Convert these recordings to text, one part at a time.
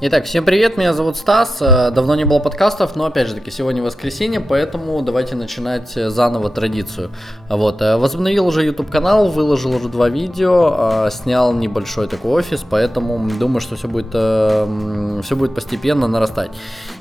Итак, всем привет, меня зовут Стас. Э, давно не было подкастов, но опять же таки сегодня воскресенье, поэтому давайте начинать э, заново традицию. Вот, э, возобновил уже YouTube канал, выложил уже два видео, снял небольшой такой офис, поэтому думаю, что все будет, все будет постепенно нарастать.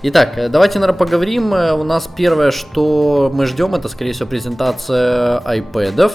Итак, давайте, наверное, поговорим. У нас первое, что мы ждем, это, скорее всего, презентация iPad,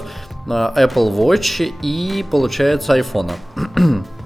Apple Watch и, получается, iPhone.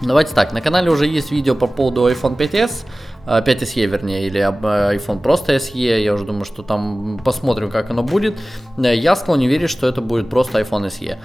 Давайте так, на канале уже есть видео по поводу iPhone 5s, 5SE вернее, или iPhone просто SE, я уже думаю, что там посмотрим, как оно будет. Я склонен верить, что это будет просто iPhone SE.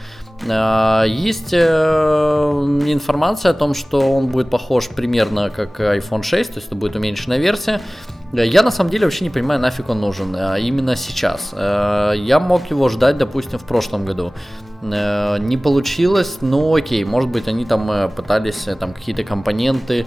А, есть э, информация о том, что он будет похож примерно как iPhone 6, то есть это будет уменьшенная версия. Я на самом деле вообще не понимаю, нафиг он нужен а именно сейчас. Э, я мог его ждать, допустим, в прошлом году. Э, не получилось, но окей, может быть они там э, пытались там какие-то компоненты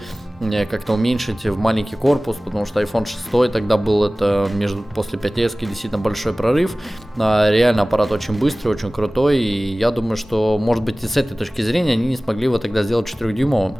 как-то уменьшить в маленький корпус, потому что iPhone 6 тогда был это между после 5s действительно большой прорыв. А, реально аппарат очень быстрый, очень крутой, и я думаю, что может быть и с этой точки зрения они не смогли его тогда сделать 4-дюймовым.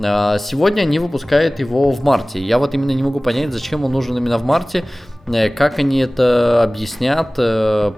А, сегодня они выпускают его в марте. Я вот именно не могу понять, зачем он нужен именно в марте, как они это объяснят,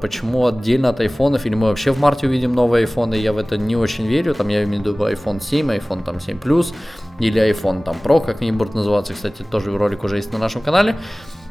почему отдельно от айфонов, или мы вообще в марте увидим новые iPhone, я в это не очень верю. Там я имею в виду iPhone 7, iPhone там 7 Plus или iPhone там Pro, как они будут называться. Кстати, тоже ролик уже есть на нашем канале.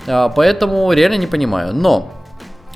А, поэтому реально не понимаю. Но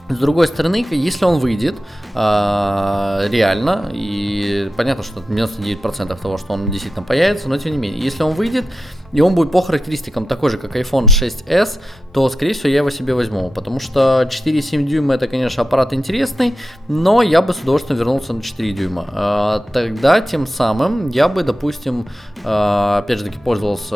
с другой стороны, если он выйдет э, реально, и понятно, что 99% того, что он действительно появится, но тем не менее, если он выйдет, и он будет по характеристикам такой же, как iPhone 6s, то, скорее всего, я его себе возьму, потому что 4,7 дюйма это, конечно, аппарат интересный, но я бы с удовольствием вернулся на 4 дюйма. Э, тогда, тем самым, я бы, допустим, э, опять же таки, пользовался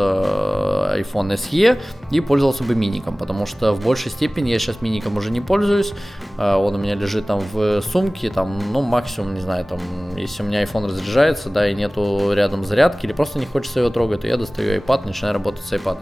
iPhone SE и пользовался бы миником, потому что в большей степени я сейчас миником уже не пользуюсь, он у меня лежит там в сумке, там, ну, максимум, не знаю, там, если у меня iPhone разряжается, да, и нету рядом зарядки, или просто не хочется его трогать, то я достаю iPad, начинаю работать с iPad.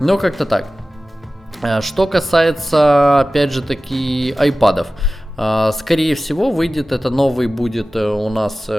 Ну, как-то так. А, что касается, опять же таки, iPadов. А, скорее всего, выйдет это новый будет э, у нас э,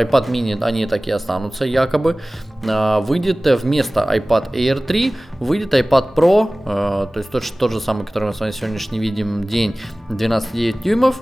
iPad mini, они так и останутся якобы. А, выйдет э, вместо iPad Air 3, выйдет iPad Pro, то есть тот, тот же самый, который мы с вами сегодняшний видим день, 12,9 дюймов,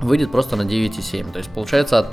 выйдет просто на 9,7. То есть получается от,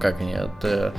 как они, от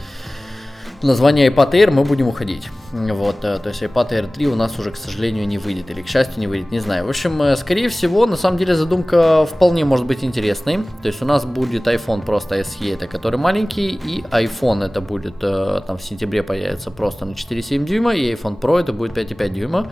название iPad Air мы будем уходить. Вот, э, то есть iPad Air 3 у нас уже, к сожалению, не выйдет, или к счастью не выйдет, не знаю. В общем, э, скорее всего, на самом деле задумка вполне может быть интересной. То есть у нас будет iPhone просто SE, это который маленький, и iPhone это будет, э, там в сентябре появится просто на 4,7 дюйма, и iPhone Pro это будет 5,5 дюйма.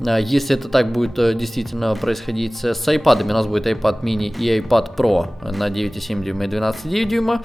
Если это так будет действительно происходить с iPad, у нас будет iPad mini и iPad Pro на 9,7 дюйма и 12,9 дюйма.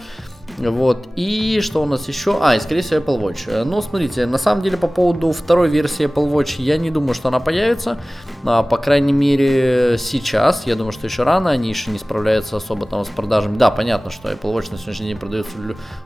Вот, и что у нас еще? А, и скорее всего Apple Watch. Ну, смотрите, на самом деле по поводу второй версии Apple Watch я не думаю, что она появится. А, по крайней мере, сейчас. Я думаю, что еще рано, они еще не справляются особо там с продажами. Да, понятно, что Apple Watch на сегодняшний день продается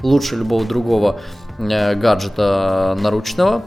лучше любого другого э, гаджета наручного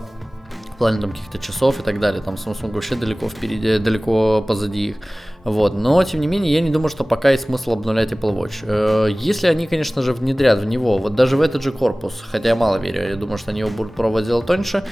плане там каких-то часов и так далее. Там Samsung вообще далеко впереди, далеко позади их. Вот. Но, тем не менее, я не думаю, что пока есть смысл обновлять Apple Watch. Э, если они, конечно же, внедрят в него, вот даже в этот же корпус, хотя я мало верю, я думаю, что они его будут пробовать делать тоньше,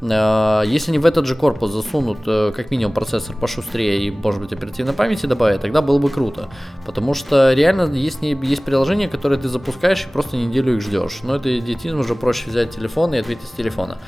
если они в этот же корпус засунут э, как минимум процессор пошустрее и, может быть, оперативной памяти добавят, тогда было бы круто. Потому что реально есть, есть приложения, которые ты запускаешь и просто неделю их ждешь. Но это идиотизм, уже проще взять телефон и ответить с телефона.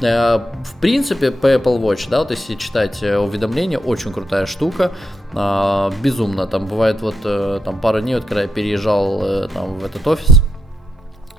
В принципе, по Apple Watch, да, вот если читать уведомления, очень крутая штука безумно. Там бывает вот э, там пару дней, вот когда я переезжал э, там в этот офис,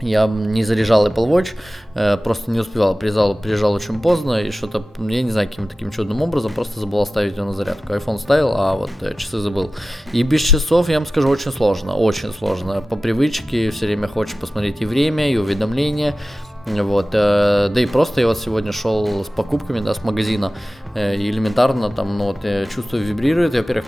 я не заряжал Apple Watch, э, просто не успевал, приезжал, приезжал очень поздно и что-то, я не знаю, каким таким чудным образом, просто забыл оставить его на зарядку. iPhone ставил, а вот э, часы забыл. И без часов, я вам скажу, очень сложно, очень сложно. По привычке все время хочешь посмотреть и время, и уведомления. Вот, э, да и просто я вот сегодня шел с покупками, да, с магазина, э, и элементарно там, ну вот, я чувствую, вибрирует, я, во-первых, в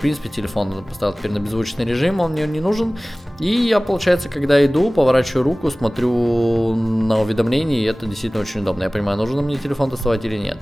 принципе, телефон поставил теперь на беззвучный режим, он мне не нужен, и я, получается, когда иду, поворачиваю руку, смотрю на уведомления, и это действительно очень удобно, я понимаю, нужно мне телефон доставать или нет.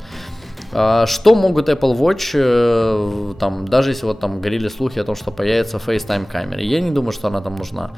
А, что могут Apple Watch, э, там, даже если вот там горели слухи о том, что появится FaceTime камера, я не думаю, что она там нужна.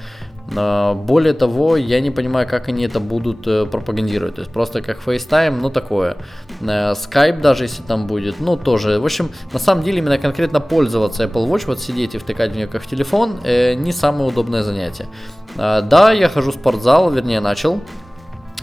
А, более того, я не понимаю, как они это будут э, пропагандировать. То есть просто как FaceTime, ну такое. Э, Skype даже если там будет, ну тоже. В общем, на самом деле именно конкретно пользоваться Apple Watch, вот сидеть и втыкать в нее как в телефон, не самое удобное занятие. А, да, я хожу в спортзал, вернее начал.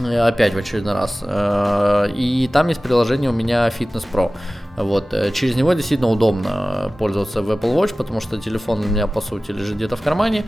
Э, опять в очередной раз. Э, и там есть приложение у меня Fitness Pro. Вот. Э, через него действительно удобно пользоваться в Apple Watch, потому что телефон у меня по сути лежит где-то в кармане.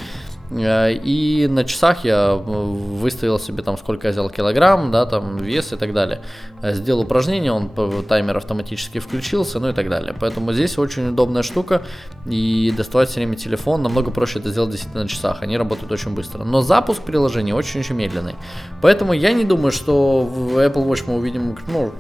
И на часах я выставил себе там сколько я взял килограмм, да, там вес и так далее. Сделал упражнение, он таймер автоматически включился, ну и так далее. Поэтому здесь очень удобная штука. И доставать все время телефон намного проще это сделать действительно на часах. Они работают очень быстро. Но запуск приложения очень-очень медленный. Поэтому я не думаю, что в Apple Watch мы увидим, ну,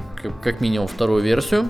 как минимум вторую версию.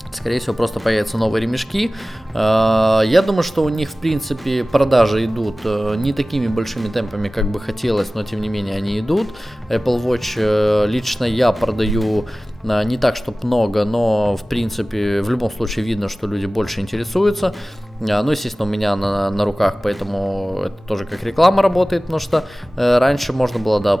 Скорее всего, просто появятся новые ремешки. А, я думаю, что у них, в принципе, продажи идут э, не такими большими темпами, как бы хотелось, но тем не менее они идут. Apple Watch э, лично я продаю а, не так, чтобы много, но, в принципе, в любом случае видно, что люди больше интересуются. А, ну, естественно, у меня на, на руках, поэтому это тоже как реклама работает, потому что э, раньше можно было, да,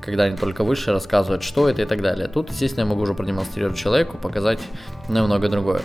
когда они только вышли, рассказывать, что это и так далее. Тут, естественно, я могу уже продемонстрировать человеку, показать немного другое.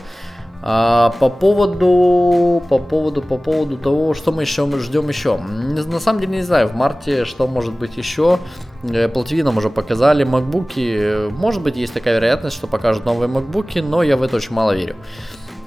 А, по поводу, по поводу, по поводу того, что мы еще мы ждем еще. На самом деле не знаю, в марте что может быть еще. Apple TV нам уже показали MacBook. Может быть есть такая вероятность, что покажут новые MacBook, но я в это очень мало верю.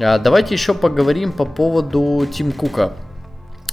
А, давайте еще поговорим по поводу Тим Кука.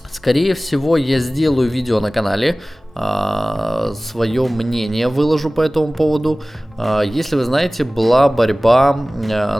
Скорее всего, я сделаю видео на канале, а, свое мнение выложу по этому поводу. А, если вы знаете, была борьба,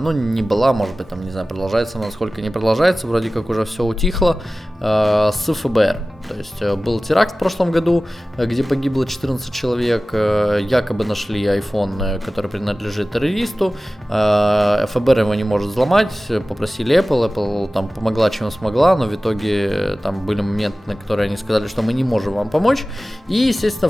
ну не была, может быть, там, не знаю, продолжается, насколько не продолжается, вроде как уже все утихло, с ФБР. То есть э, был теракт в прошлом году, где погибло 14 человек, э, якобы нашли iPhone, э, который принадлежит террористу, ФБР его не может взломать, попросили Apple, Apple там помогла, чем смогла, но в итоге там были моменты, на которые они сказали, что мы не можем вам помочь, и, естественно,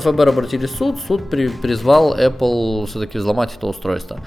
ФБР обратили в суд, суд при, призвал Apple все-таки взломать это устройство.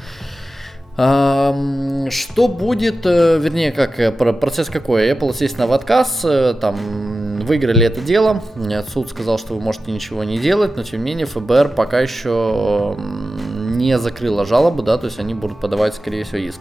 Что будет, э, вернее, как э, процесс какой? Apple, естественно, в отказ, э, там, выиграли это дело, суд сказал, что вы можете ничего не делать, но тем не менее ФБР пока еще не закрыла жалобу, да, то есть они будут подавать, скорее всего, иск.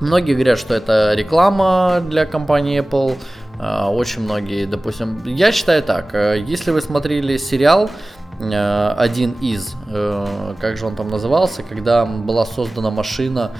Многие говорят, что это реклама для компании Apple, а, очень многие, допустим, я считаю так, э, если вы смотрели сериал э, один из, э, как же он там назывался, когда была создана машина,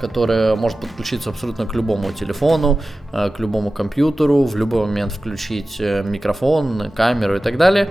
которая может подключиться абсолютно к любому телефону, к любому компьютеру, в любой момент включить микрофон, камеру и так далее.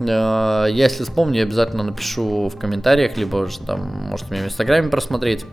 Я, если вспомню, обязательно напишу в комментариях, либо там, можете меня в инстаграме просмотреть.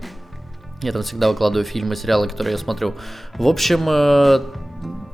Я там всегда выкладываю фильмы, сериалы, которые я смотрю. В общем,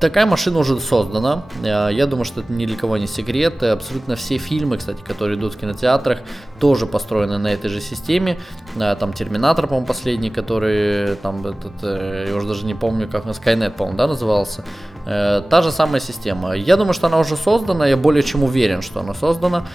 такая машина уже создана. Э, я думаю, что это ни для кого не секрет. Абсолютно все фильмы, кстати, которые идут в кинотеатрах, тоже построены на этой же системе. Э, там Терминатор, по-моему, последний, который там этот, э, я уже даже не помню, как он, Skynet, по-моему, да, назывался. Та же самая система. Я думаю, что она уже создана. Я более чем уверен, что она создана.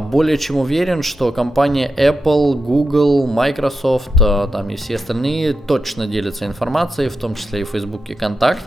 Более чем уверен, что компания Apple, Google, Microsoft, там и все остальные точно делятся информацией, в том числе и Facebook и Контакт.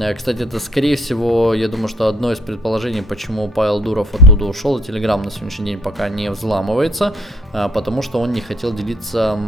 Э, кстати, это скорее всего, я думаю, что одно из предположений, почему Павел Дуров оттуда ушел, и Telegram на сегодняшний день пока не взламывается, э, потому что он не хотел делиться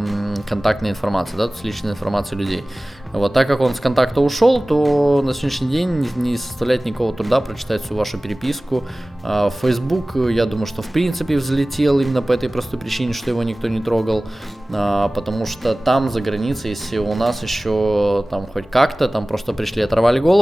контактной информацией, да, с личной информацией людей. Вот так как он с контакта ушел, то на сегодняшний день не составляет никакого труда прочитать всю вашу переписку. А, Facebook, я думаю, что в принципе взлетел именно по этой простой причине, что его никто не трогал, потому что там за границей, если у нас еще там хоть как-то, там просто пришли, оторвали голову,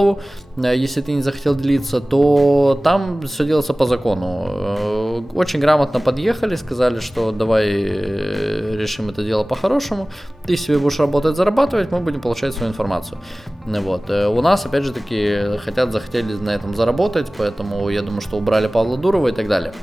а, если ты не захотел делиться, то там все делается по закону. Очень грамотно подъехали, сказали, что давай э, решим это дело по-хорошему, ты себе будешь работать, зарабатывать, мы будем получать свою информацию. Вот. Э, у нас, опять же таки, хотят, захотели на этом заработать, поэтому я думаю, что убрали Павла Дурова и так далее.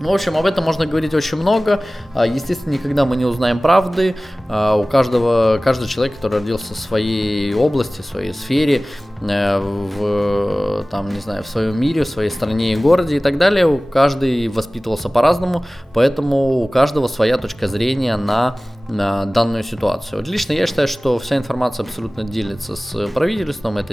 Ну, в общем, об этом можно говорить очень много. А, естественно, никогда мы не узнаем правды. А, у каждого, каждый человек, который родился в своей области, в своей сфере, э, в, там, не знаю, в своем мире, в своей стране и городе и так далее, каждый воспитывался по-разному, поэтому у каждого своя точка зрения на данную ситуацию. Вот лично я считаю, что вся информация абсолютно делится с правительством, это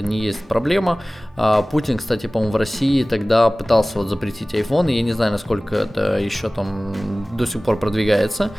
не есть проблема. А, Путин, кстати, по-моему, в России тогда пытался вот запретить iPhone, и я не знаю, насколько это еще там до сих пор продвигается,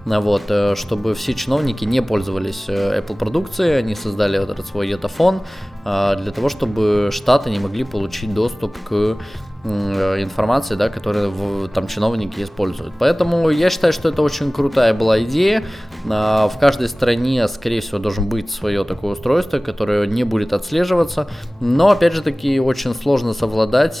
вот, э, чтобы все чиновники не пользовались э, Apple продукцией, они создали вот этот свой етафон для того, чтобы штаты не могли получить доступ к Э, информации, да, которую там чиновники используют. Поэтому я считаю, что это очень крутая была идея. В каждой стране, скорее всего, должен быть свое такое устройство, которое не будет отслеживаться. Но, опять же таки, очень сложно совладать,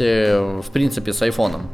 э, в принципе, с айфоном.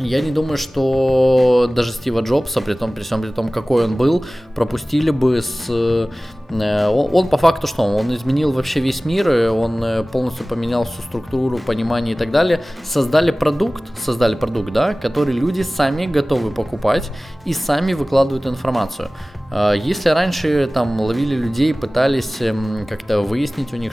Я не думаю, что даже Стива Джобса, при том, при всем при том, какой он был, пропустили бы с... Э, он, он по факту что? Он изменил вообще весь мир, он э, полностью поменял всю структуру, понимание и так далее. Создали продукт, создали продукт, да, который люди сами готовы покупать и сами выкладывают информацию. А, если раньше там ловили людей, пытались эм, как-то выяснить у них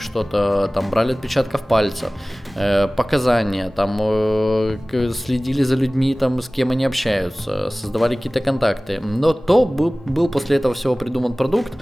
что-то, там брали отпечатков пальцев, э, показания, там э, следили за людьми, там с кем они общаются, создавали какие-то контакты, но то был, был после этого всего придуман продукт,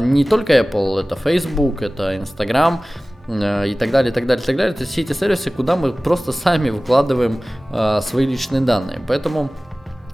не только Apple, это Facebook, это Instagram, э, и так далее, и так далее, и так далее. Это все эти сервисы, куда мы просто сами выкладываем э, свои личные данные. Поэтому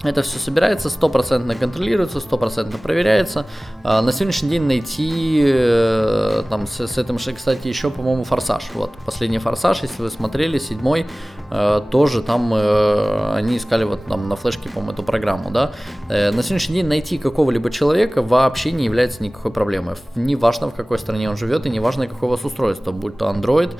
это все собирается, стопроцентно контролируется, стопроцентно проверяется. А, на сегодняшний день найти э, там с, с этим, кстати, еще, по-моему, форсаж. Вот последний форсаж, если вы смотрели, седьмой, э, тоже там э, они искали вот там на флешке, по-моему, эту программу, да. На сегодняшний день найти какого-либо человека вообще не является никакой проблемой. Не важно, в какой стране он живет, и не важно, какое у вас устройство, будь то Android,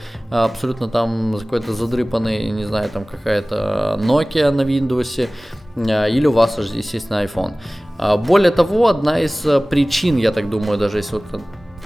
абсолютно там какой-то задрыпанный, не знаю, там какая-то Nokia на Windows, или у вас, естественно, iPhone. А, более того, одна из э, причин, я так думаю, даже если вот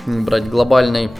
брать глобальный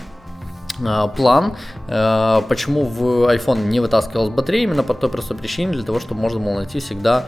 а, план, э, почему в iPhone не вытаскивалась батарея, именно по той простой причине, для того, чтобы можно было найти всегда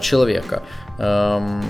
человека. Эм,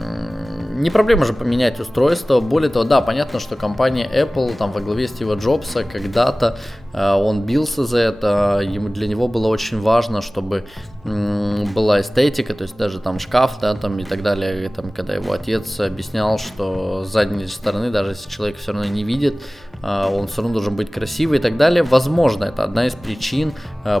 не проблема же поменять устройство. Более того, да, понятно, что компания Apple там во главе Стива Джобса когда-то э, он бился за это. Ему для него было очень важно, чтобы м, была эстетика, то есть даже там шкаф, да, там и так далее. Там, когда его отец объяснял, что с задней стороны, даже если человек все равно не видит, э, он все равно должен быть красивый и так далее. Возможно, это одна из причин, э,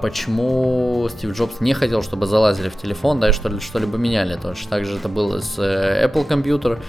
почему Стив Джобс не хотел, чтобы залазили в телефон, да, и что-либо меняли. Точно так же это было с э, Apple компьютер,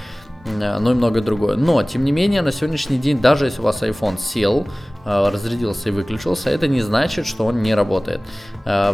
э, ну и многое другое. Но, тем не менее, на сегодняшний день, даже если у вас iPhone сел, э, разрядился и выключился, это не значит, что он не работает.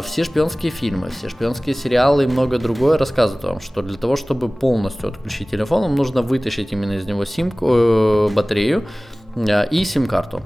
Все шпионские фильмы, все шпионские сериалы и многое другое рассказывают вам, что для того, чтобы полностью отключить телефон, вам нужно вытащить именно из него симку, батарею и сим-карту.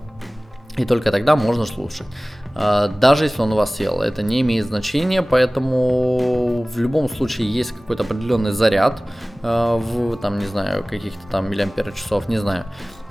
И только тогда можно слушать. А, даже если он у вас сел, это не имеет значения, поэтому в любом случае есть какой-то определенный заряд а, в, там, не знаю, каких-то там миллиампер часов, не знаю,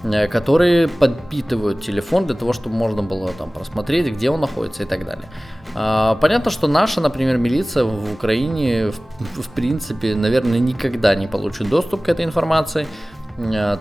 э, которые подпитывают телефон для того, чтобы можно было там просмотреть, где он находится и так далее. А, понятно, что наша, например, милиция в Украине, в, в принципе, наверное, никогда не получит доступ к этой информации,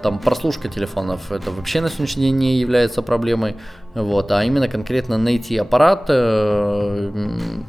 там прослушка телефонов это вообще на сегодняшний день не является проблемой, вот, а именно конкретно найти аппарат, э,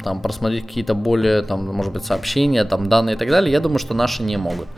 там просмотреть какие-то более, там, может быть, сообщения, там данные и так далее, я думаю, что наши не могут.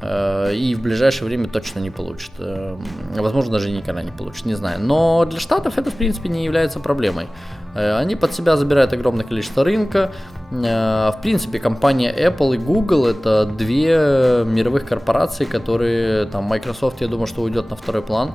Э, и в ближайшее время точно не получит. Э, возможно, даже никогда не получит, не знаю. Но для Штатов это, в принципе, не является проблемой. Э, они под себя забирают огромное количество рынка. В принципе, компания Apple и Google это две мировых корпорации, которые, там, Microsoft, я думаю, что уйдет на второй план.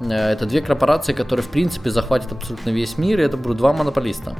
Это две корпорации, которые, в принципе, захватят абсолютно весь мир, и это будут два монополиста.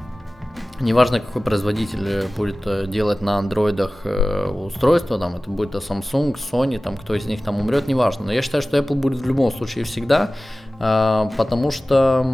Неважно, какой производитель э, будет э, делать на андроидах э, устройство, там это будет Samsung, Sony, там кто из них там умрет, неважно. Но я считаю, что Apple будет в любом случае всегда, потому что,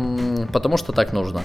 потому что так нужно.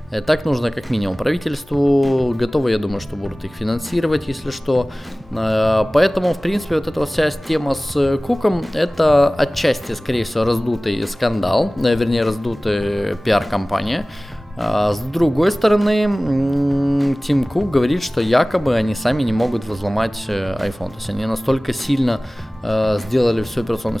Так нужно как минимум правительству, готовы, я думаю, что будут их финансировать, если что. Поэтому, в принципе, вот эта вот вся тема с Куком, это отчасти, скорее всего, раздутый скандал, вернее, раздутая пиар-компания, с другой стороны, Тим Кук говорит, что якобы они сами не могут взломать э, iPhone. То есть они настолько сильно э, сделали всю операционную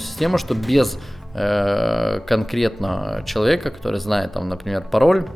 систему, что без э, конкретно человека, который знает, там, например, пароль,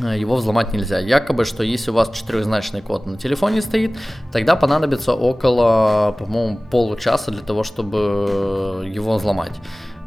его взломать нельзя. Якобы, что если у вас четырехзначный код на телефоне стоит, тогда понадобится около, по-моему, получаса для того, чтобы его взломать.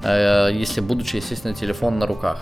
Если будучи, естественно, телефон на руках.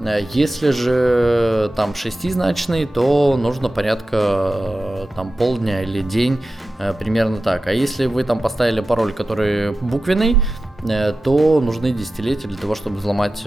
Э, если же там шестизначный, то нужно порядка э, там полдня или день, э, примерно так. А если вы там поставили пароль, который буквенный, то нужны десятилетия для того, чтобы взломать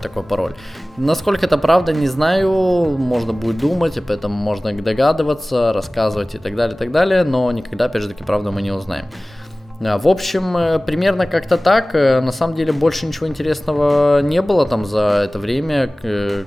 такой пароль. Насколько это правда, не знаю, можно будет думать, и поэтому можно догадываться, рассказывать и так далее, и так далее, но никогда, опять же таки, правду мы не узнаем. А, в общем, э, примерно как-то так. Э, на самом деле больше ничего интересного не было там за это время,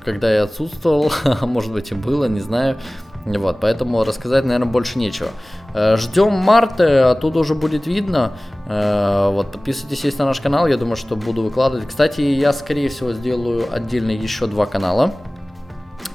когда я отсутствовал. Может быть и было, не знаю. Вот, поэтому рассказать, наверное, больше нечего. Э, Ждем марта, оттуда уже будет видно. Вот, подписывайтесь есть на наш канал, я думаю, что буду выкладывать. Кстати, я, скорее всего, сделаю отдельно еще два канала.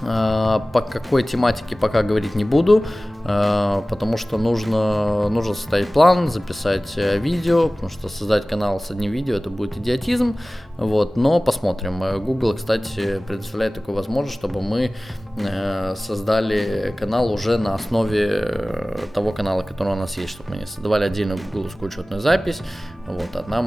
А, по какой тематике пока говорить не буду, а, потому что нужно, нужно составить план, записать э, видео, потому что создать канал с одним видео это будет идиотизм, вот, но посмотрим. Э, Google, кстати, предоставляет такую возможность, чтобы мы э, создали канал уже на основе того канала, который у нас есть, чтобы мы не создавали отдельную Google учетную запись, вот, а нам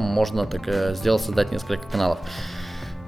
можно так сделать, создать несколько каналов.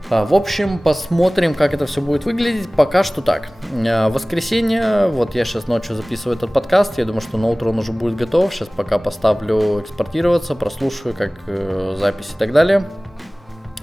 А, в общем, посмотрим, как это все будет выглядеть. Пока что так. А, воскресенье, вот я сейчас ночью записываю этот подкаст, я думаю, что на утро он уже будет готов. Сейчас пока поставлю экспортироваться, прослушаю, как э, запись и так далее.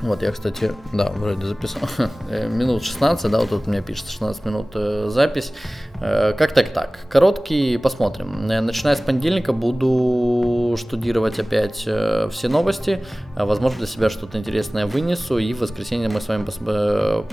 Вот я, кстати, да, вроде записал. Э, минут 16, да, вот тут меня пишется 16 минут э, запись. Э, как так так? Короткий, посмотрим. Начиная с понедельника буду штудировать опять все новости. Возможно, для себя что-то интересное вынесу, и в воскресенье мы с вами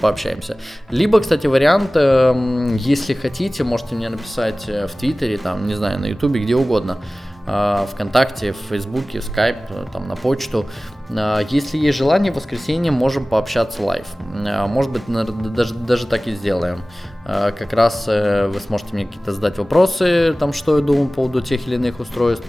пообщаемся. Либо, кстати, вариант, если хотите, можете мне написать в Твиттере, там, не знаю, на Ютубе, где угодно. А, ВКонтакте, в Фейсбуке, в Скайп, там на почту. А, если есть желание, в воскресенье можем пообщаться live. А, может быть, даже, даже так и сделаем. Как раз э, вы сможете мне какие-то задать вопросы, там, что я думаю по поводу тех или иных устройств,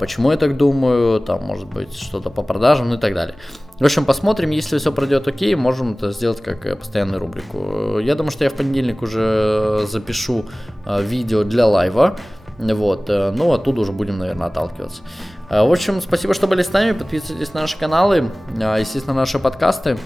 почему я так думаю, там, может быть, что-то по продажам, ну и так далее. В общем, посмотрим, если все пройдет окей, можем это сделать как э, постоянную рубрику. Я думаю, что я в понедельник уже запишу видео для лайва. Вот, э, ну оттуда уже будем, наверное, отталкиваться. Э, в общем, спасибо, что были с нами. Подписывайтесь на наши каналы, э, естественно, наши подкасты.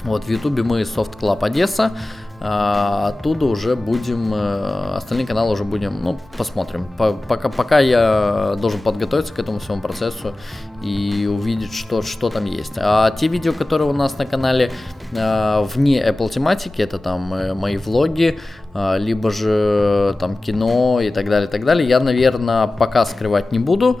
Вот в Ютубе мы Soft Club Одесса. Оттуда уже будем, остальные каналы уже будем, ну, посмотрим. Пока, пока я должен подготовиться к этому всему процессу и увидеть, что, что там есть. А те видео, которые у нас на канале вне Apple тематики, это там мои влоги, либо же там кино и так далее, и так далее. Я, наверное, пока скрывать не буду.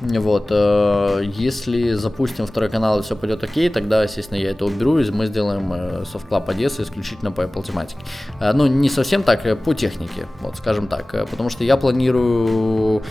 Вот, э, если запустим второй канал и все пойдет окей, тогда, естественно, я это уберу и мы сделаем э, Soft Club Одесса исключительно по Apple тематике. Э, ну, не совсем так, по технике, вот, скажем так, потому что я планирую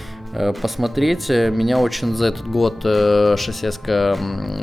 посмотреть. Меня очень за этот год 6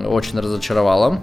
очень разочаровала.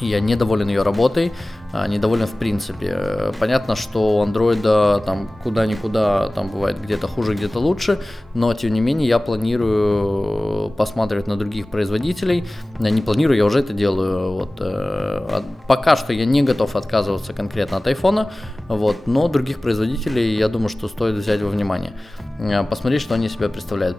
Я недоволен ее работой. А, недоволен в принципе. Понятно, что у андроида там куда-никуда, там бывает где-то хуже, где-то лучше, но тем не менее я планирую посматривать на других производителей. Не планирую, я уже это делаю. Вот, э, пока что я не готов отказываться конкретно от айфона, вот, но других производителей я думаю, что стоит взять во внимание. Э, посмотреть, что они себя представляют.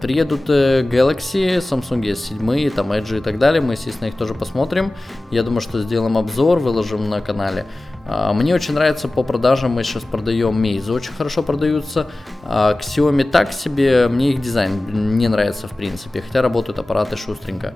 Приедут э, Galaxy, Samsung S7, там Edge и так далее, мы, естественно, их тоже посмотрим. Я думаю, что сделаем обзор, выложим на канале далее. А, мне очень нравится по продажам, мы сейчас продаем Meizu, очень хорошо продаются. А Xiaomi так себе, мне их дизайн не нравится в принципе, хотя работают аппараты шустренько.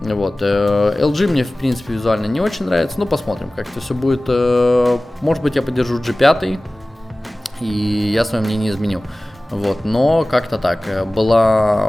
Вот. Э, LG мне, в принципе, визуально не очень нравится. Ну, посмотрим, как это все будет. Э, может быть, я поддержу G5, и я свое мнение изменю. Вот, но как-то так. Была,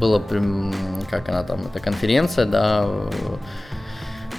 была, как она там, эта конференция, да,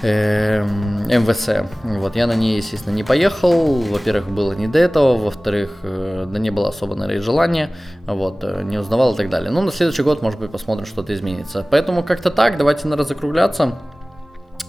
МВС. Вот, я на ней, естественно, не поехал. Во-первых, было не до этого. Во-вторых, э, да не было особо, наверное, желания. Вот, э, не узнавал и так далее. Но на следующий год, может быть, посмотрим, что-то изменится. Поэтому как-то так. Давайте, наверное, закругляться.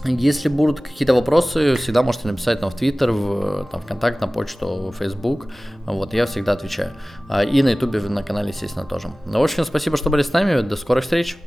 Если будут какие-то вопросы, всегда можете написать нам в Твиттер, в там, ВКонтакт, на почту, в Facebook. Вот, я всегда отвечаю. А, и на Ютубе, на канале, естественно, тоже. Ну, в общем, спасибо, что были с нами. До скорых встреч.